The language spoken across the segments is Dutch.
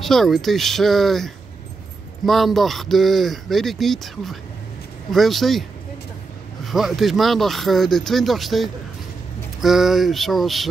Zo, het is uh, maandag de, weet ik niet, hoe, hoeveel is die? Het is maandag uh, de 20ste. Uh, zoals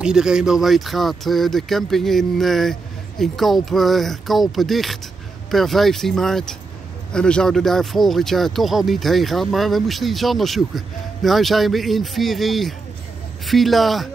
iedereen wel weet gaat de camping in, in Kalpen, dicht per 15 maart. En we zouden daar volgend jaar toch al niet heen gaan, maar we moesten iets anders zoeken. Nu zijn we in Viri, Villa,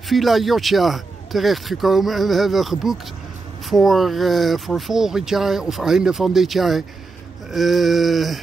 Villa Jotja terechtgekomen en we hebben geboekt voor, uh, voor volgend jaar of einde van dit jaar uh, eh,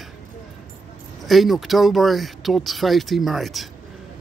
1 oktober tot 15 maart.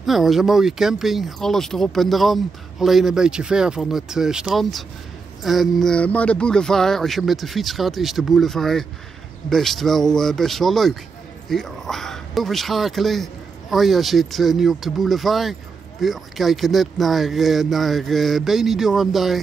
Nou, dat is een mooie camping, alles erop en eraan, alleen een beetje ver van het uh, strand. En, maar de boulevard, als je met de fiets gaat, is de boulevard best wel, best wel leuk. Overschakelen, Anja zit nu op de boulevard. We kijken net naar, naar Benidorm daar.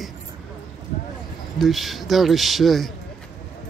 Dus daar is, uh,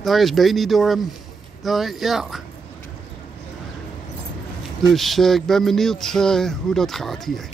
daar is Benidorm. Daar, ja. Dus uh, ik ben benieuwd uh, hoe dat gaat hier.